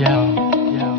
yeah yeah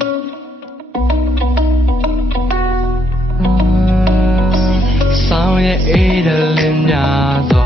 ဆောင်ရဲ့အေးတလင်းများစွာ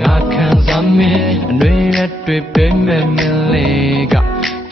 ငါခံစားမင်းအနှွေးရက်တွေပေးမဲ့မင်းလေးက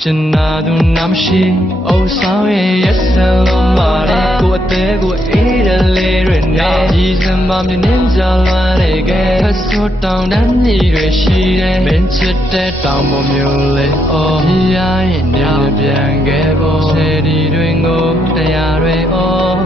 ကျင်နာသူနာမရှိအိုးဆောင်ရဲ့ရက်စလုံးမာတဲ့ကိုအသေးကိုအေးတလေးတွေနဲ့ဒီစံမမြင်နေကြလွမ်းနေခဲ့ဖဆိုးတောင်တန်းကြီးတွေရှိတယ်မင်းချစ်တဲ့တောင်ပေါ်မျိုးလေးအော်မြည်ရရင်ညပြန်ခဲ့ဖို့ခြေဒီတွင်ကိုတရားတွေအော်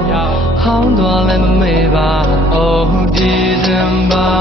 ဟောင်းသွားလည်းမမေ့ပါ Oh December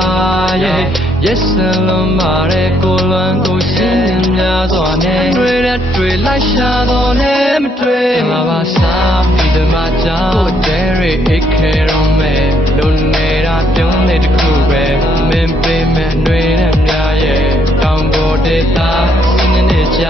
yeah Yes လုံးမာတဲ့ကိုလွန်ကိုရှင်းနေ များစွာနဲ့တွေ့တဲ့တွေ့လိုက်ရှာတော့လည်းမတွေ့မှာပါစားဒီတမကြောင့်တဲ့ရအိတ်ခဲတော့မဲ့လုံနေတာပြုံးနေတခုပဲမင်းပေးမဲ့နှွေတဲ့များရဲ့ကောင်းပေါ်ဒေတာစင်းနေကြ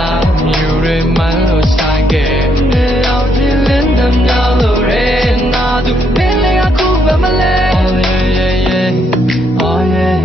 မြူတွေမှန်းလို့ဆိုင်ခဲ့နေအောင်ဒီလင်းတဲ့များလို့ရဲနာသူမင်းလေးကခုပဲမလဲ Oh yeah yeah yeah Oh yeah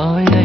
Oh yeah yeah yeah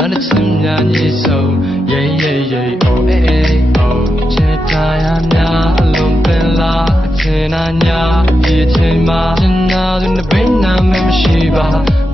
လားတစ်ချင်းများညီဆုံး Yeah yeah yeah Oh eh eh Oh ချစ်တာရများအလုံးပင်လာအချင်းနာညာဒီအချိန်မှာကျင်နာသူနပဲနာမရှိပါ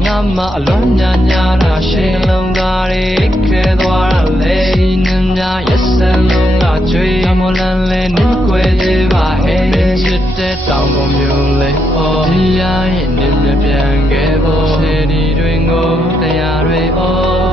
ငါမအလွန်ညာညာတာရှင်းလုံးသားတွေခဲသွားရလေနင်းညာ Yes လုံးကကြွေးမလန်လေနင်းကွယ်သေးပါဟဲ့ချစ်တဲ့တောင်ပေါ်မျိုးလေ Oh ဒီရရင်နင်းပြန်ခဲ့ဖို့ခြေဒီတွင်ကိုတရားတွေ Oh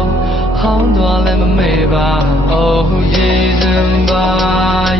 ဟောင်းသွားလည်းမမေ့ပါ Oh December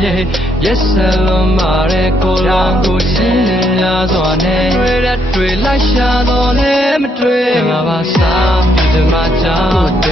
yeah Yes လုံးမာတဲ့ကိုလန်ကိုရှင်းနေများစွာနဲ့တွေ့တဲ့တွေ့လိုက်ရှာတော့လည်းမတွေ့မှာပါစားဒီမှာကြောင့်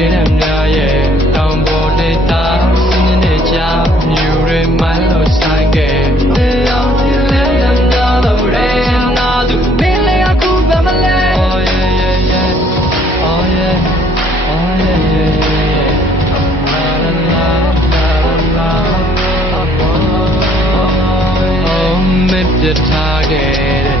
me the target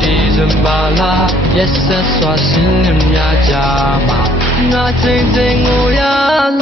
ဒီဇင်ဘာလာ yes ဆွာစင်းနေမြကြမှာငါချိန်ချိန်ကိုရ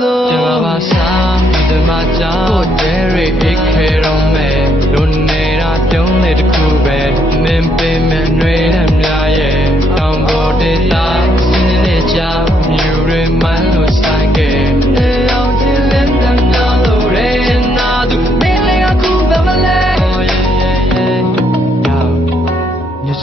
လို့ဒီမှာပါစားဒီမှာကြောင့်တဲ့ရအိတ်ခဲတော့မဲ့လွန်နေတာပြုံးနေတခုပဲမင်းပေးမဲ့နှွေ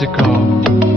ပဲမ